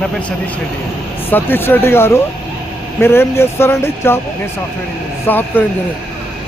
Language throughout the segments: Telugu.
నా పేరు సతీష్ రెడ్డి. సతీష్ రెడ్డి గారు. మీరు ఏం చేస్తారండి? జాబ్? నేను software engineer. Software engineer.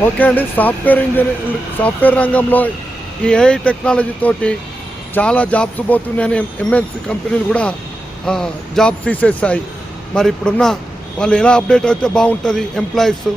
Okay అండి సాఫ్ట్వేర్ ఇంజనీర్ సాఫ్ట్వేర్ రంగంలో ఈ ఏఐ టెక్నాలజీ తోటి చాలా జాబ్స్ పోతున్నాయని ఎంఎన్సీ కంపెనీలు కూడా ఆ, జాబ్స్ తీసేస్తాయి మరి ఇప్పుడున్న వాళ్ళు ఎలా అప్డేట్ అయితే బాగుంటుంది ఎంప్లాయీస్?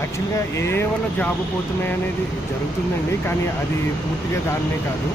యాక్చువల్గా ఏ వల్ల జాబ్ పోతున్నాయి అనేది జరుగుతుందండి కానీ అది పూర్తిగా దాన్నే కాదు.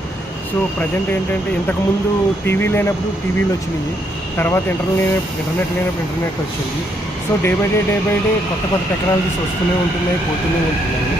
సో ప్రజెంట్ ఏంటంటే ఇంతకుముందు టీవీ లేనప్పుడు టీవీలు వచ్చినాయి. తర్వాత ఇంటర్నెట్ ఇంటర్నెట్ లేనప్పుడు ఇంటర్నెట్ వచ్చింది. So day by day day by day కొత్త కొత్త టెక్నాలజీస్ వస్తూనే ఉంటున్నాయి పోతూనే ఉంటున్నాయి.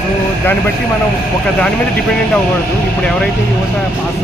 సో దాన్ని బట్టి మనం ఒక దాని మీద డిపెండెంట్ అవ్వకూడదు. ఇప్పుడు ఎవరైతే యువత పాస్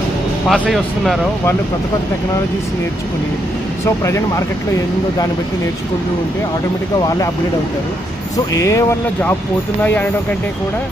పాస్ అయ్యి వస్తున్నారో వాళ్ళు కొత్త కొత్త టెక్నాలజీస్ నేర్చుకుని సో ప్రజెంట్ మార్కెట్లో ఏముందో దాన్ని బట్టి నేర్చుకుంటూ ఉంటే ఆటోమేటిక్గా వాళ్ళే అప్గ్రేడ్ అవుతారు. సో ఏ వల్ల జాబ్ పోతున్నాయి అనడం కంటే కూడా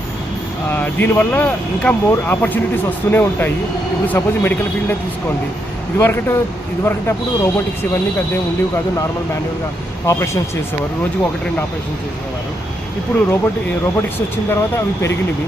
దీనివల్ల ఇంకా మోర్ ఆపర్చునిటీస్ వస్తూనే ఉంటాయి. ఇప్పుడు సపోజ్ మెడికల్ ఫీల్డే తీసుకోండి. ఇదివరకట ఇదివరకటప్పుడు రోబోటిక్స్ ఇవన్నీ పెద్ద ఉండేవి కాదు. నార్మల్ మాన్యువల్గా ఆపరేషన్స్ చేసేవారు. రోజుకు ఒకటి రెండు ఆపరేషన్స్ చేసేవారు. ఇప్పుడు రోబోటి రోబోటిక్స్ వచ్చిన తర్వాత అవి పెరిగినవి.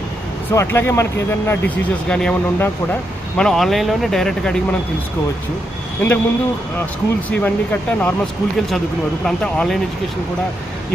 సో అట్లాగే మనకి ఏదైనా డిసీజెస్ కానీ ఏమైనా ఉన్నా కూడా మనం ఆన్లైన్లోనే డైరెక్ట్గా అడిగి మనం తెలుసుకోవచ్చు. ఇంతకుముందు స్కూల్స్ ఇవన్నీ కట్ట నార్మల్ స్కూల్కి వెళ్ళి చదువుకునేవారు. ఇప్పుడు అంతా ఆన్లైన్ ఎడ్యుకేషన్ కూడా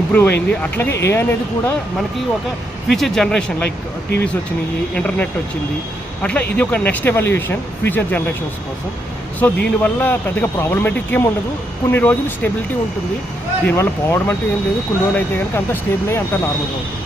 ఇంప్రూవ్ అయింది. అట్లాగే ఏ అనేది కూడా మనకి ఒక ఫ్యూచర్ జనరేషన్ లైక్ టీవీస్ వచ్చినాయి ఇంటర్నెట్ వచ్చింది. అట్లా ఇది ఒక నెక్స్ట్ ఎవల్యూషన్ ఫ్యూచర్ జనరేషన్స్ కోసం. సో దీనివల్ల పెద్దగా ప్రాబ్లమేటిక్ ఏం ఉండదు. కొన్ని రోజులు స్టెబిలిటీ ఉంటుంది. దీనివల్ల పోవడం అంటే ఏం లేదు. కొన్ని రోజులు అయితే కనుక అంత స్టేబుల్ అయ్యి అంత నార్మల్గా ఉంటుంది.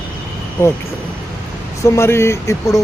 ఓకే. సో మరి ఇప్పుడు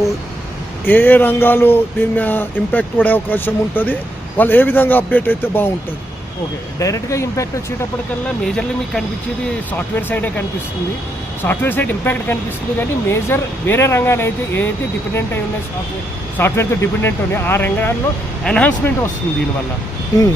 ఏ ఏ రంగాలు దీని ఇంపాక్ట్ పడే అవకాశం ఉంటుంది? వాళ్ళు ఏ విధంగా అప్డేట్ అయితే బాగుంటుంది. ఓకే. డైరెక్ట్గా ఇంపాక్ట్ వచ్చేటప్పటికల్లా మేజర్లీ మీకు కనిపించేది సాఫ్ట్వేర్ సైడే కనిపిస్తుంది. సాఫ్ట్వేర్ సైడ్ ఇంపాక్ట్ కనిపిస్తుంది కానీ మేజర్ వేరే రంగాలు అయితే ఏదైతే డిపెండెంట్ అయి ఉన్నాయి సాఫ్ట్వేర్ సాఫ్ట్వేర్తో డిపెండెంట్ ఉన్నాయి ఆ రంగాల్లో ఎన్హాన్స్మెంట్ వస్తుంది దీనివల్ల.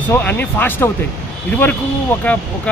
సో అన్నీ ఫాస్ట్ అవుతాయి. ఇదివరకు ఒక ఒక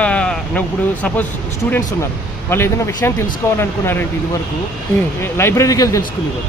ఇప్పుడు సపోజ్ స్టూడెంట్స్ ఉన్నారు. వాళ్ళు ఏదైనా విషయాన్ని తెలుసుకోవాలనుకున్నారంటే ఇదివరకు? లైబ్రరీకి వెళ్ళి తెలుసుకునేవారు.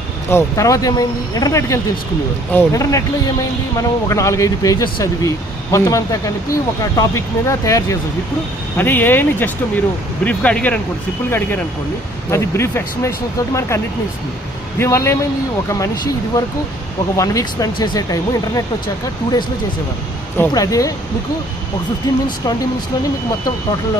తర్వాత ఏమైంది? ఇంటర్నెట్కి వెళ్ళి తెలుసుకునేవారు. ఇంటర్నెట్లో ఏమైంది? మనం ఒక నాలుగైదు పేజెస్ చదివి మొత్తం అంతా కలిపి ఒక టాపిక్ మీద తయారు చేసేది ఇప్పుడు అదే ఏని జస్ట్ మీరు బ్రీఫ్గా అడిగారు అనుకోండి సింపుల్గా అడిగారు అనుకోండి అది బ్రీఫ్ ఎక్స్ప్లెనేషన్ తోటి మనకు అన్నిటిని ఇస్తుంది. దీనివల్ల ఏమైంది? ఒక మనిషి ఇదివరకు ఒక వన్ వీక్ స్పెండ్ చేసే టైము ఇంటర్నెట్ వచ్చాక టూ డేస్లో చేసేవారు. ఇప్పుడు అదే మీకు ఒక ఫిఫ్టీన్ మినిట్స్ ట్వంటీ మినిట్స్లోనే మీకు మొత్తం టోటల్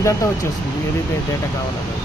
ఇదంతా వచ్చేస్తుంది ఏదైతే డేటా కావాలన్నది.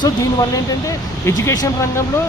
సో దీనివల్ల ఏంటంటే ఎడ్యుకేషన్ రంగంలో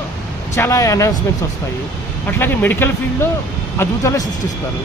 చాలా ఎన్హాన్స్మెంట్స్ వస్తాయి. అట్లాగే మెడికల్ ఫీల్డ్లో అద్భుతాలే సృష్టిస్తారు.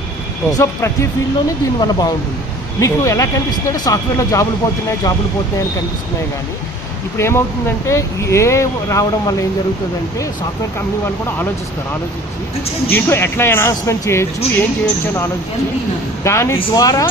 సో ప్రతి ఫీల్డ్లోనే దీనివల్ల బాగుంటుంది. మీకు ఎలా కనిపిస్తుంది అంటే సాఫ్ట్వేర్లో జాబులు పోతున్నాయి జాబులు పోతున్నాయి అని కనిపిస్తున్నాయి కానీ ఇప్పుడు ఏమవుతుందంటే ఈ ఏ రావడం వల్ల ఏం జరుగుతుందంటే సాఫ్ట్వేర్ కంపెనీ వాళ్ళు కూడా ఆలోచిస్తారు ఆలోచించి దీంట్లో ఎట్లా ఎన్హాన్స్మెంట్ చేయొచ్చు ఏం చేయొచ్చు అని ఆలోచించి దాని ద్వారా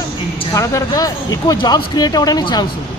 ఫర్దర్గా ఎక్కువ జాబ్స్ క్రియేట్ అవ్వడానికి ఛాన్స్ ఉంది.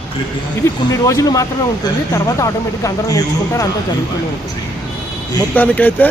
ఇది కొన్ని రోజులు మాత్రమే ఉంటుంది తర్వాత ఆటోమేటిక్గా అందరూ నేర్చుకుంటారు అంతా జరుగుతూనే ఉంటుంది. మొత్తానికైతే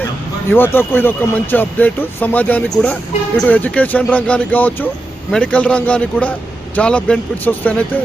యువతకు ఇది ఒక మంచి అప్డేట్ సమాజానికి కూడా ఇటు ఎడ్యుకేషన్ రంగానికి కావచ్చు మెడికల్ రంగానికి కూడా చాలా బెనిఫిట్స్ వస్తాయనైతే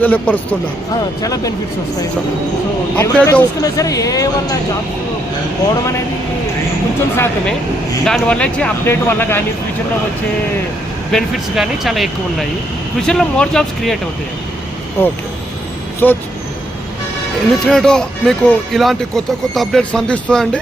తెలియపరుస్తున్నారు ఆ, చాలా బెనిఫిట్స్ వస్తాయి. చూసుకున్నా సరే ఏ వల్ల జాబ్స్ పోవడం అనేది కొంచెం శాతమే. దానివల్ల వచ్చే అప్డేట్ వల్ల కానీ ఫ్యూచర్లో వచ్చే బెనిఫిట్స్ కానీ చాలా ఎక్కువ ఉన్నాయి. ఫ్యూచర్లో మోర్ జాబ్స్ క్రియేట్ అవుతాయి. ఓకే. సో ఇన్ఫినిటో మీకు ఇలాంటి కొత్త కొత్త అప్డేట్స్ అందిస్తుందండి.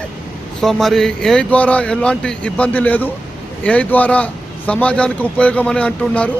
సో మరి ఏ ద్వారా ఎలాంటి ఇబ్బంది లేదు. ఏ ద్వారా సమాజానికి ఉపయోగం అని అంటున్నారు.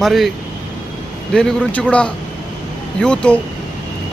మరి దీని గురించి కూడా యూత్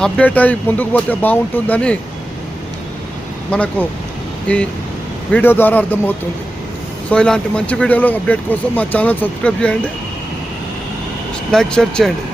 అప్డేట్ అయి ముందుకు పోతే బాగుంటుందని మనకు ఈ వీడియో ద్వారా అర్థమవుతుంది. సో ఇలాంటి మంచి వీడియోలు అప్డేట్ కోసం మా ఛానల్ సబ్స్క్రైబ్ చేయండి. లైక్ షేర్ చేయండి.